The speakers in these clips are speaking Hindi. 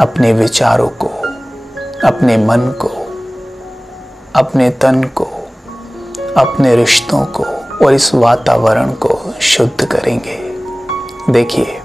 अपने विचारों को, अपने मन को, अपने तन को, अपने रिश्तों को और इस वातावरण को शुद्ध करेंगे। देखिए,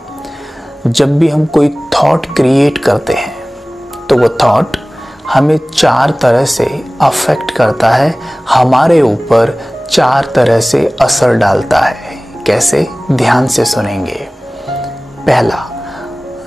जब भी हम कोई थॉट क्रिएट करते हैं तो वो थॉट हमें चार तरह से अफेक्ट करता है, हमारे ऊपर चार तरह से असर डालता है। कैसे? ध्यान से सुनेंगे। पहला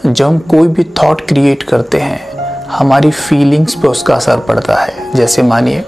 जब हम कोई भी थॉट क्रिएट करते हैं, हमारी फीलिंग्स पे उसका असर पड़ता है। जैसे मानिए,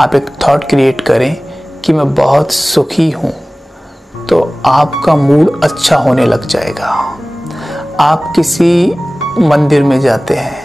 आप एक थॉट क्रिएट करें कि मैं बहुत सुखी हूँ तो आपका मूड अच्छा होने लग जाएगा। आप किसी मंदिर में जाते हैं,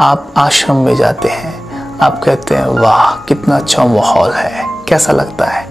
आप आश्रम में जाते हैं, आप कहते हैं, वाह, कितना अच्छा माहौल है, कैसा लगता है?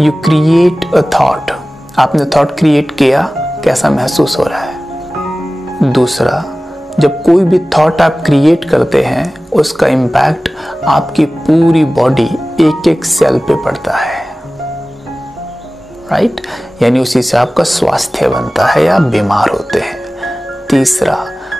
यू क्रिएट अ थॉट आपने थॉट क्रिएट किया, कैसा महसूस हो रहा है? दूसरा, जब कोई भी थॉट आप क्रिएट करते हैं, उसका इम्पैक्ट आपकी पूरी बॉडी एक एक सेल पे पड़ता है। राइट यानी उसी से आपका स्वास्थ्य बनता है या बीमार होते हैं। तीसरा,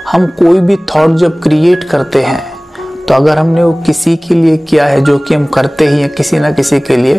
हम कोई भी थॉट जब क्रिएट करते हैं तो अगर हमने वो किसी के लिए किया है, जो कि हम करते ही हैं किसी ना किसी के लिए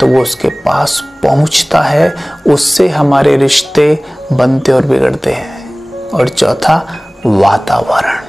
तो वो उसके पास पहुँचता है, उससे हमारे रिश्ते बनते और बिगड़ते हैं। और चौथा वातावरण।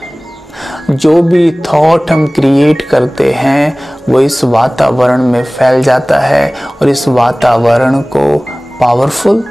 जो भी थॉट हम क्रिएट करते हैं, वो इस वातावरण में फैल जाता है और इस वातावरण को पावरफुल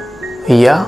या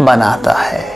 बनाता है।